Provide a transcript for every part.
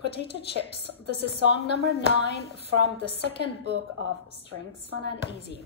Potato Chips. This is song number nine from the second book of Strings Fun and Easy.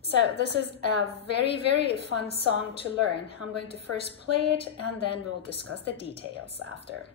So this is a very, very fun song to learn. I'm going to first play it and then we'll discuss the details after.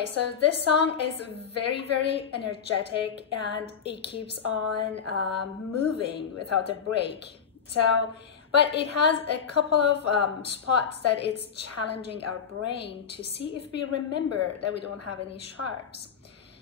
Okay, so this song is very, very energetic and it keeps on um, moving without a break. So, but it has a couple of um, spots that it's challenging our brain to see if we remember that we don't have any sharps.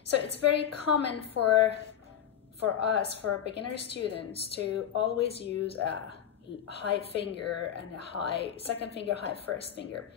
So it's very common for, for us, for beginner students to always use a high finger and a high second finger, high first finger.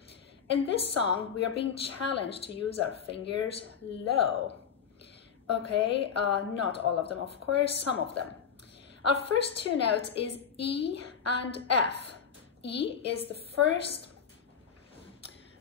In this song, we are being challenged to use our fingers low. Okay, uh, not all of them, of course, some of them. Our first two notes is E and F. E is the first,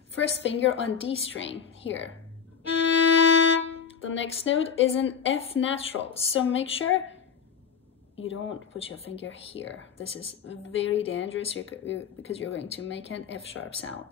first finger on D string here. The next note is an F natural, so make sure you don't put your finger here. This is very dangerous because you're going to make an F sharp sound.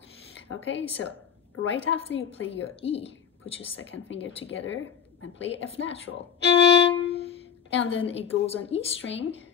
Okay, so right after you play your E, put your second finger together and play F natural. And then it goes on E string.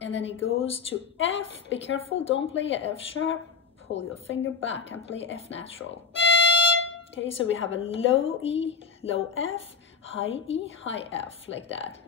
And then it goes to F. Be careful, don't play a F sharp. Pull your finger back and play F natural. Okay, so we have a low E, low F, high E, high F, like that.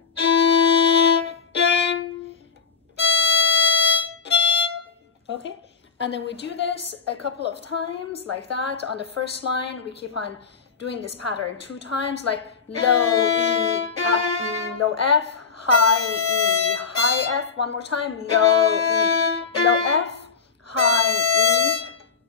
Okay, and then we do this a couple of times like that. On the first line, we keep on doing this pattern two times, like low E, up E, low F, high E, high F. One more time, low E, low F, high E,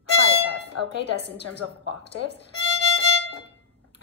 high F. Okay, that's in terms of octaves.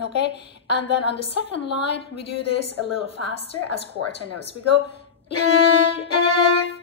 Okay, and then on the second line, we do this a little faster as quarter notes. We go E, F,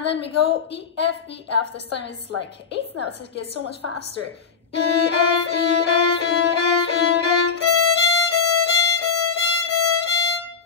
And then we go E, F, E, F. This time it's like eighth notes. It gets so much faster. E, F, E, F, E, F, E, F.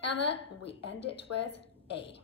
And then we end it with A.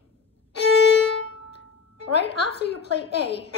Right after you play A,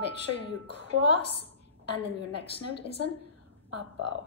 make sure you cross and then your next note is an up bow.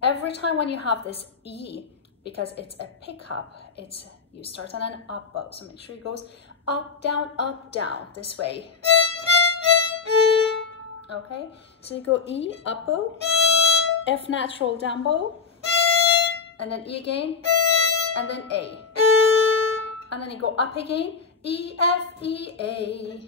Every time when you have this E, because it's a pickup, it's you start on an up bow. So make sure it goes up, down, up, down, this way. Okay, so you go E, up bow, F natural down bow, and then E again, and then A. And then you go up again, E, F, E, A.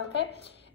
Okay,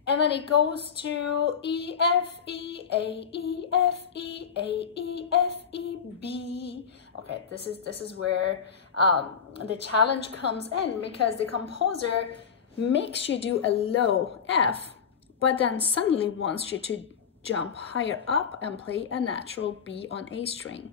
and then it goes to E, F, E, A, E, F, E, A, E, F, E, B. Okay, this is, this is where um, the challenge comes in because the composer makes you do a low F, but then suddenly wants you to jump higher up and play a natural B on A string.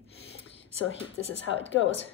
So he, this is how it goes.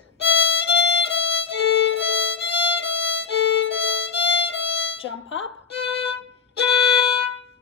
Jump up.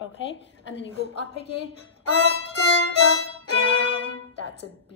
Okay, and then you go up again. Up, down, up, down. That's a B.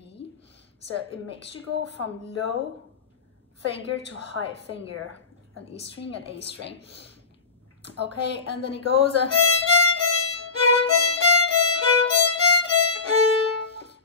So it makes you go from low finger to high finger, an E string and A string. Okay, and then it goes. Uh,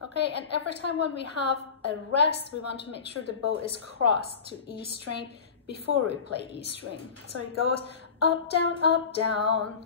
okay, and every time when we have a rest, we want to make sure the bow is crossed to E string before we play E string. So it goes up, down, up, down,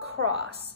cross,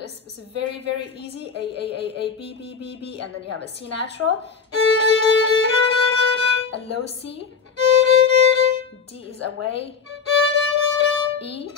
it's, very, very easy. A, A, A, A, B, B, B, B, and then you have a C natural, a low C, D is away, E,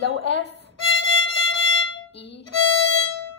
low F, E,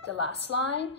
the last line,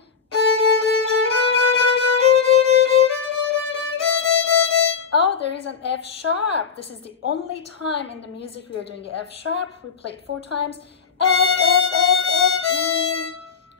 Oh, there is an F sharp. This is the only time in the music we are doing the F sharp. We play it four times. F, F.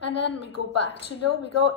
And then we go back to low, we go.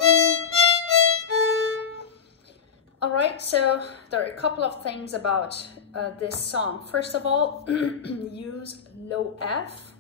All right, so there are a couple of things about uh, this song. First of all, use low F.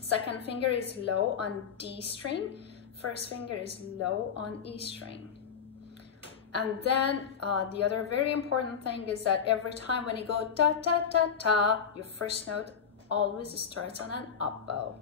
Second finger is low on D string. First finger is low on E string. And then uh, the other very important thing is that every time when you go ta ta ta ta, your first note always starts on an up bow.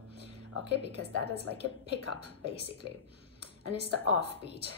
Okay, because that is like a pickup basically. And it's the offbeat.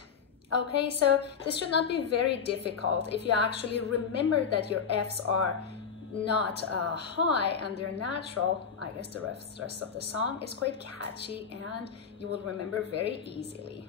Okay, so this should not be very difficult if you actually remember that your Fs are not uh, high and they're natural. I guess the rest, rest of the song is quite catchy and you will remember very easily.